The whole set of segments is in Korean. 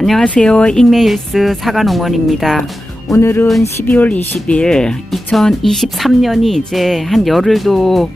안녕하세요. 익메일스 사과농원입니다. 오늘은 12월 20일, 2023년이 이제 한 열흘도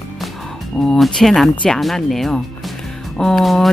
어, 채 남지 않았네요. 어,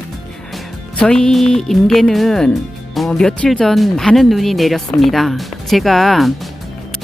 저희 임계는 어, 며칠 전 많은 눈이 내렸습니다. 제가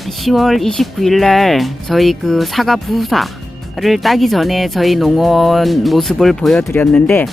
10월 29일 날 저희 그 사과 부사를 따기 전에 저희 농원 모습을 보여드렸는데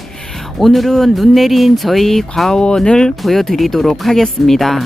오늘은 눈 내린 저희 과원을 보여드리도록 하겠습니다.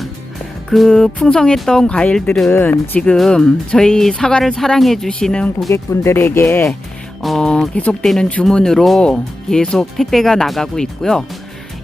그 풍성했던 과일들은 지금 저희 사과를 사랑해 주시는 고객분들에게 어, 계속되는 주문으로 계속 택배가 나가고 있고요.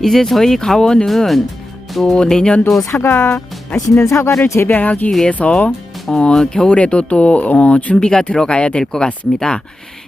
이제 저희 가원은 또 내년도 사과 맛있는 사과를 재배하기 위해서 어, 겨울에도 또 어, 준비가 들어가야 될 것 같습니다.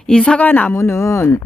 이 사과 나무는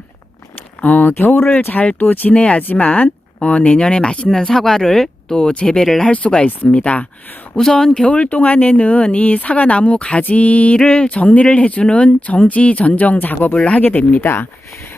어, 겨울을 잘 또 지내야지만 어, 내년에 맛있는 사과를 또 재배를 할 수가 있습니다. 우선 겨울 동안에는 이 사과 나무 가지를 정리를 해주는 정지 전정 작업을 하게 됩니다.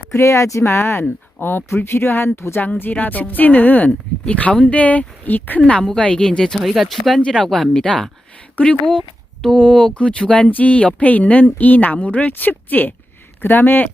그래야지만 어, 불필요한 도장지라던가 측지는 이 가운데 이 큰 나무가 이게 이제 저희가 주간지라고 합니다. 그리고 또 그 주간지 옆에 있는 이 나무를 측지, 그 다음에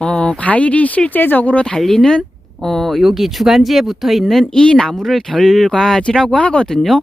어, 과일이 실제적으로 달리는 어, 여기 주간지에 붙어 있는 이 나무를 결과지라고 하거든요.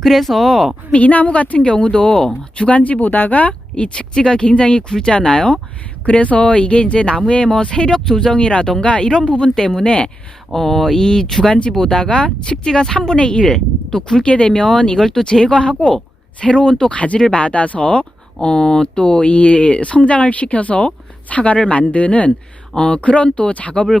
그래서 이 나무 같은 경우도 주간지 보다가 이 측지가 굉장히 굵잖아요. 그래서 이게 이제 나무의 뭐 세력 조정이라던가 이런 부분 때문에 어, 이 주간지 보다가 측지가 3분의 1 또 굵게 되면 이걸 또 제거하고 새로운 또 가지를 받아서 어, 또 이 성장을 시켜서 사과를 만드는 어, 그런 또 작업을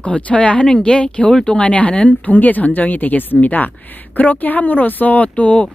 거쳐야 하는 게 겨울 동안에 하는 동계 전정이 되겠습니다. 그렇게 함으로써 또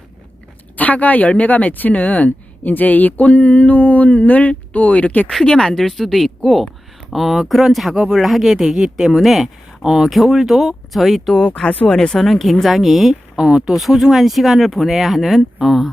사과 열매가 맺히는 이제 이 꽃눈을 또 이렇게 크게 만들 수도 있고 어, 그런 작업을 하게 되기 때문에 어, 겨울도 저희 또 가수원에서는 굉장히 어, 또 소중한 시간을 보내야 하는 어,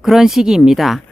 그런 시기입니다.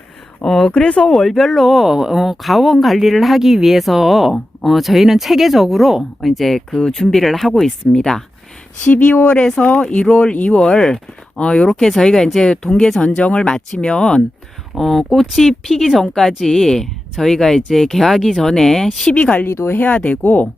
어, 그래서 월별로, 어, 가원 관리를 하기 위해서, 어, 저희는 체계적으로 이제 그 준비를 하고 있습니다. 12월에서 1월, 2월, 어, 요렇게 저희가 이제 동계 전정을 마치면, 어, 꽃이 피기 전까지 저희가 이제 개하기 전에 시비 관리도 해야 되고,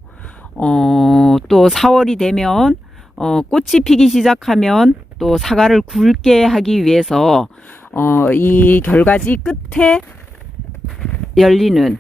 어, 또 4월이 되면, 어, 꽃이 피기 시작하면 또 사과를 굵게 하기 위해서 어, 이 결과지 끝에 열리는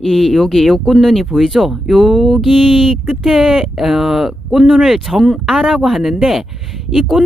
이 여기 요 꽃눈이 보이죠? 여기 끝에 어, 꽃눈을 정아라고 하는데 이 꽃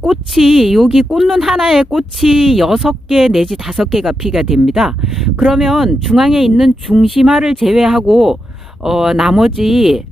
꽃이 여기 꽃눈 하나에 꽃이 여섯 개 내지 다섯 개가 피가 됩니다. 그러면 중앙에 있는 중심화를 제외하고 어, 나머지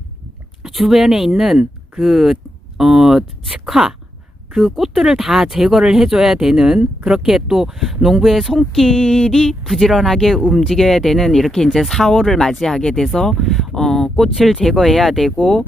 주변에 있는 그 어, 측화 그 꽃들을 다 제거를 해줘야 되는 그렇게 또 농부의 손길이 부지런하게 움직여야 되는 이렇게 이제 4월을 맞이하게 돼서 어, 꽃을 제거해야 되고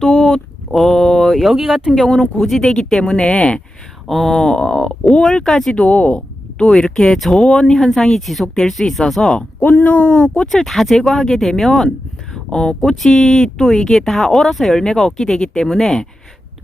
또 어, 여기 같은 경우는 고지대기 때문에 어, 5월까지도 또 이렇게 저온 현상이 지속될 수 있어서 꽃누 꽃을 다 제거하게 되면 어, 꽃이 또 이게 다 얼어서 열매가 없게 되기 때문에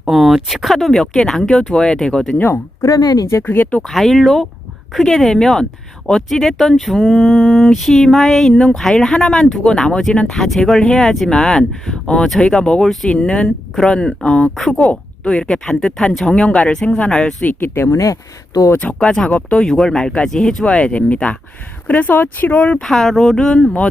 어, 치카도 몇 개 남겨두어야 되거든요. 그러면 이제 그게 또 과일로 크게 되면 어찌됐던 중심화에 있는 과일 하나만 두고 나머지는 다 제거를 해야지만 어, 저희가 먹을 수 있는 그런 어, 크고 또 이렇게 반듯한 정형가를 생산할 수 있기 때문에 또 적과 작업도 6월 말까지 해주어야 됩니다. 그래서 7월, 8월은 뭐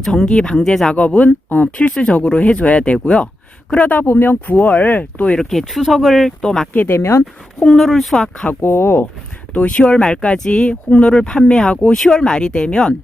전기 방제 작업은 어, 필수적으로 해줘야 되고요. 그러다 보면 9월 또 이렇게 추석을 또 맞게 되면 홍로를 수확하고 또 10월 말까지 홍로를 판매하고 10월 말이 되면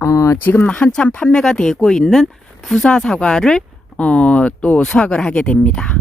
어, 지금 한참 판매가 되고 있는 부사 사과를 어, 또 수확을 하게 됩니다.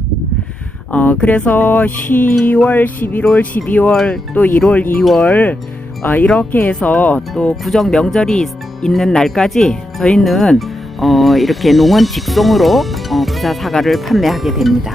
어, 그래서 10월, 11월, 12월, 또 1월, 2월, 어, 이렇게 해서 또 구정 명절이 있, 있는 날까지 저희는 어, 이렇게 농원 직송으로 어, 부사 사과를 판매하게 됩니다.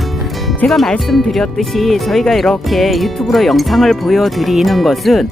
제가 말씀드렸듯이 저희가 이렇게 유튜브로 영상을 보여드리는 것은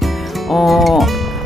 어,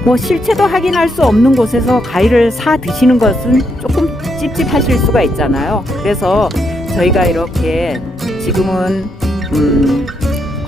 뭐 실체도 확인할 수 없는 곳에서 과일을 사 드시는 것은 조금 찝찝하실 수가 있잖아요. 그래서 저희가 이렇게 지금은 음,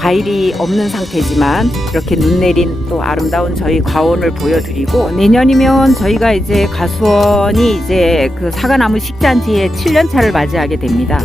과일이 없는 상태지만 이렇게 눈 내린 또 아름다운 저희 과원을 보여드리고 내년이면 저희가 이제 가수원이 이제 그 사과나무 식잔치에 7년 차를 맞이하게 됩니다.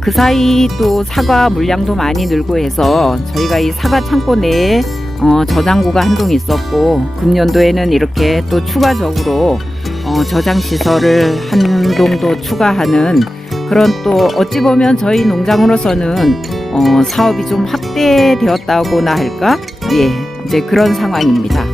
그 사이 또 사과 물량도 많이 늘고 해서 저희가 이 사과 창고 내에 어, 저장고가 한동 있었고 금년도에는 이렇게 또 추가적으로 어, 저장 시설을 한 동 도 추가하는 그런 또 어찌 보면 저희 농장으로서는 어, 사업이 좀 확 대되었다고나 할까? 예, 이제 그런 상황입니다.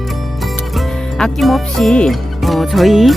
아낌없이 어, 저희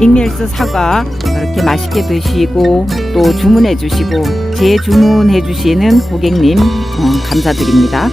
잉멜스 사과 이렇게 맛있게 드시고 또 주문해 주시고 재주문해 주시는 고객님 어, 감사드립니다.